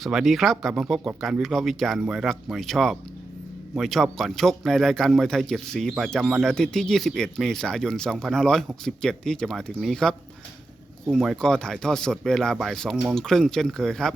สวัสดีครับกลับมาพบกับการวิเคราะห์วิจารณ์มวยรักมวยชอบ มวยชอบก่อนชกในรายการมวยไทยเจ็ดสีประจำวันอาทิตย์ที่ 21 เมษายน 2567 ที่จะมาถึงนี้ครับคู่มวยก็ถ่ายทอดสดเวลาบ่าย2โมงครึ่งเช่นเคยครับ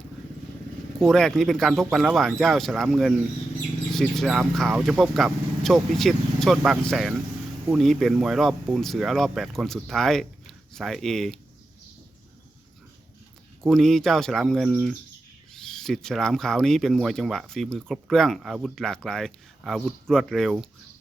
คู่แรกนี้เป็นการพบกันระหว่างเจ้าฉลามเงินสิทธิ์ฉลามขาวจะพบกับโชคพิชิต โชดบางแสน คู่นี้เป็นมวยรอบปูนเสือรอบ 8 คนสุดท้ายสาย A คู่นี้เจ้าฉลามเงิน สิทธิ์ฉลามขาวนี้เป็นมวยจังหวะฝีมือครบเครื่อง อาวุธหลากหลาย อาวุธรวดเร็ว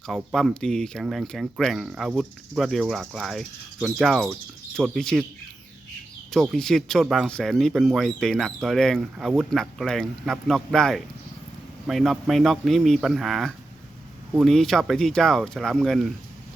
เข่าปั้มตีแข็งแรงแข็งแกร่ง อาวุธรวดเร็วหลากหลาย ส่วนเจ้าโชดพิชิต โชคพิชิต โชดบางแสนนี้เป็นมวยเตะหนักต่อยแรง อาวุธหนักแรงนับน็อกได้ ไม่น็อกไม่น็อกนี้มีปัญหาคู่นี้ชอบไปที่เจ้าฉลามเงิน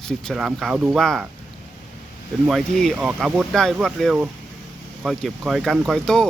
สิทธิ์ฉลามขาวดูว่า เป็นมวยที่ออกอาวุธได้รวดเร็ว คอยเก็บคอยกันคอยโต้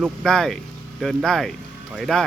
ลุกได้ เดินได้ถอยได้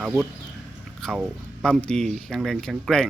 อาวุธเข่าปั้มตีแข็งแรงแข็งแกร่ง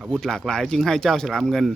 อาวุธหลากหลาย จึงให้เจ้าฉลามเงิน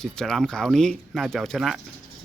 สิทธิ์ฉลามขาวนี้น่าจะเอาชนะ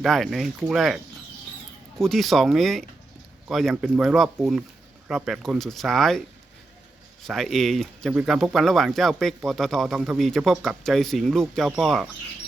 ได้ในคู่แรก คู่ที่สองนี้ก็ยังเป็นมวยรอบปูนรอบแปดคนสุดท้าย สายเอยังเป็นการพบกันระหว่างเจ้าเป๊กปตททองทวี จะพบกับใจสิงลูกเจ้าพ่อ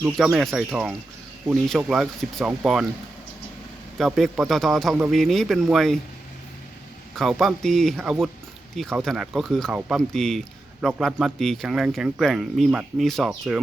ลูกเจ้าแม่ใส่ทองคู่นี้โชกร้อยสิบสองปอนด์เจ้าเป๊กปตททองทวีนี้เป็นมวย เข่าปั้มตีอาวุธที่เขาถนัดก็คือเข่าปั้มตีลอกรัดมัดตีแข็งแรงแข็งแกร่งมีหมัดมีศอกเสริม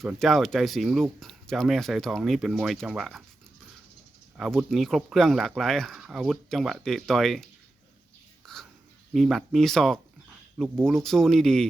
ส่วนเจ้าใจสิงลูกเจ้าแม่ใส่ทองนี้เป็นมวยจังหวะ อาวุธนี้ครบเครื่องหลากหลาย อาวุธจังหวะเตะต่อย มีหมัดมีศอก ลูกบูลูกสู้นี่ดี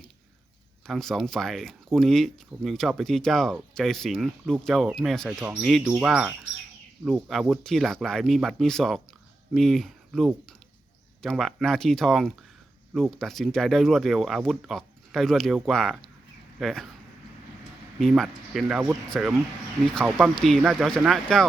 ทั้งสองฝ่าย คู่นี้ผมยังชอบไปที่เจ้าใจสิงลูกเจ้าแม่ใส่ทองนี้ดูว่าลูกอาวุธที่หลากหลาย มีหมัดมีศอก มี ลูกจังหวะหน้าที่ทอง ลูกตัดสินใจได้รวดเร็วอาวุธออกได้รวดเร็วกว่าและมีหมัดเป็นอาวุธเสริม มีเข่าปั้มตีน่าจะชนะเจ้า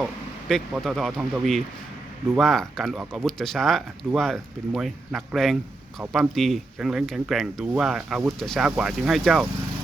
เป็กปตททองทวี ดูว่าการออกอาวุธจะช้า ดูว่าเป็นมวยหนักแรงเข่าปั้มตีแข็งแรงแข็งแกร่งดูว่าอาวุธจะช้ากว่าจึงให้เจ้า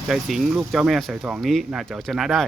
ใจสิงลูกเจ้าแม่ใส่ทองนี้น่าจะชนะได้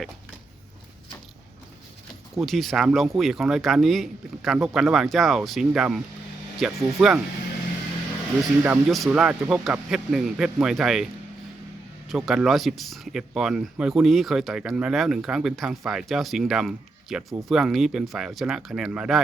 คู่ที่สามรองคู่เอกของรายการนี้เป็นการพบกันระหว่างเจ้าสิงห์ดำ เจียดฟูเฟื่อง หรือสิงห์ดำยศสุราชจะพบกับเพชรหนึ่งเพชรมวยไทย ชกกัน 111 ปอนด์มวยคู่นี้เคยต่อยกันมาแล้วหนึ่งครั้งเป็นทางฝ่ายเจ้าสิงห์ดำเจียดฟูเฟื่องนี้เป็นฝ่ายเอาชนะคะแนนมาได้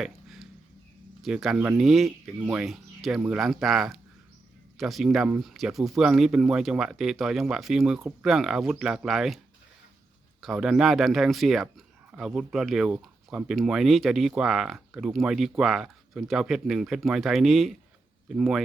เจอกันวันนี้เป็นมวยแก้มือล้างตาเจ้าสิงห์ดำเจียดฟูเฟื่องนี้เป็นมวยจังหวะเตะต่อยจังหวะฝีมือครบเครื่องอาวุธหลากหลาย เข่าดันหน้าดันแทงเสียบ อาวุธรวดเร็ว ความเป็นมวยนี้จะดีกว่า กระดูกมวยดีกว่า ส่วนเจ้าเพชรหนึ่งเพชรมวยไทยนี้ เป็นมวย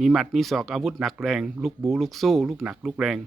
มีหมัดมีศอกอาวุธหนักแรง ลูกบูลูกสู้ ลูกหนักลูกแรง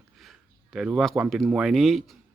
แต่ดูว่าความเป็นมวยนี้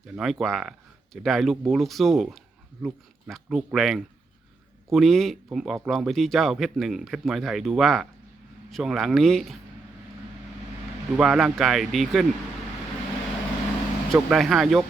จะน้อยกว่าจะได้ลูกบูลูกสู้ ลูกหนักลูกแรง คู่นี้ผมออกลองไปที่เจ้าเพชรหนึ่งเพชรมวยไทยดูว่าช่วงหลังนี้ ดูว่าร่างกายดีขึ้นชกได้ห้ายก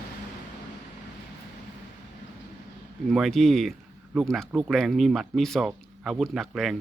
เป็นมวยที่ลูกหนักลูกแรงมีหมัดมีศอก อาวุธหนักแรง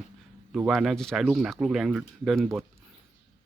ดูว่าน่าจะใช้ลูกหนักลูกแรงเดินบท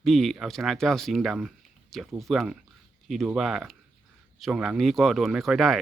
บี้เอาชนะเจ้าสิงห์ดำเจียดฟูเฟื่อง ที่ดูว่าช่วงหลังนี้ก็โดนไม่ค่อยได้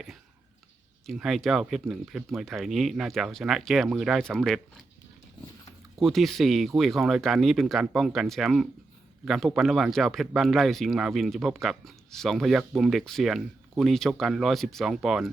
จึงให้เจ้าเพชรหนึ่งเพชรมวยไทยนี้น่าจะเอาชนะแก้มือได้สำเร็จ คู่ที่สี่คู่เอกของรายการนี้เป็นการป้องกันแชมป์การพบกันระหว่างเจ้าเพชรบ้านไร่สิงห์มาวินจะพบกับสองพยักบุมเด็กเซียน คู่นี้ชกกันร้อยสิบสองปอนด์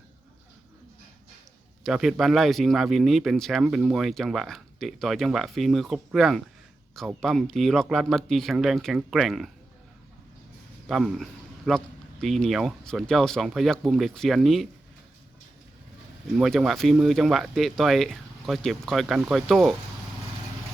เจ้าเพชรบ้านไร่สิงห์มาวินนี้เป็นแชมป์เป็นมวยจังหวะเตะต่อยจังหวะฝีมือครบเครื่อง เข่าปั้มตีล็อกลัดมัดตีแข็งแรงแข็งแกร่ง ปั้มล็อกตีเหนียว ส่วนเจ้าสองพยักบุมเด็กเซียนนี้เป็นมวยจังหวะฝีมือจังหวะเตะต่อยคอยเจ็บคอยกันคอยโต้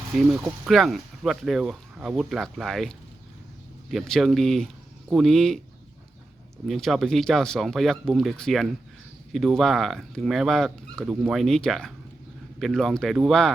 ฝีมือครบเครื่องรวดเร็วอาวุธหลากหลายเดี่ยมเชิงดี คู่นี้ผมยังชอบไปที่เจ้าสองพยักบุมเด็กเซียน ที่ดูว่าถึงแม้ว่ากระดูกมวยนี้จะเป็นรองแต่ดูว่า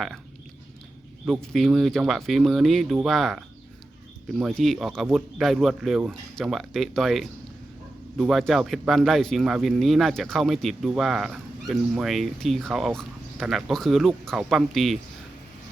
ลูกฝีมือจังหวะฝีมือนี้ดูว่าเป็นมวยที่ออกอาวุธได้รวดเร็ว จังหวะเตะต่อยดูว่าเจ้าเพชรบ้านไร่สิงห์มาวินนี้น่าจะเข้าไม่ติดดูว่าเป็นมวยที่เขาเอาถนัดก็คือลูกเข่าปั้มตี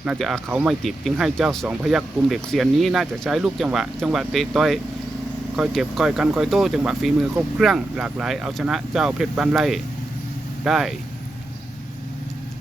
น่าจะเอาเขาไม่ติดจึงให้เจ้าสองพยักกลุ่มเด็กเซียนนี้น่าจะใช้ลูกจังหวะ จังหวะเตะต่อย คอยเก็บคอยกันคอยโต้จังหวะฝีมือครบเครื่องหลากหลายเอาชนะเจ้าเพชรบันไลได้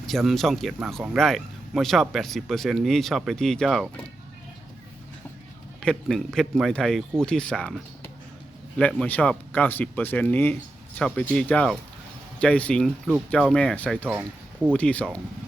แชมป์ช่องเกียรติมาของได้มวยชอบ 80%นี้ชอบไปที่เจ้า เพชรหนึ่งเพชรมวยไทยคู่ที่ 3 และมวยชอบ 90%นี้ชอบไปที่เจ้า ใจสิงลูกเจ้าแม่ใส่ทองคู่ที่ 2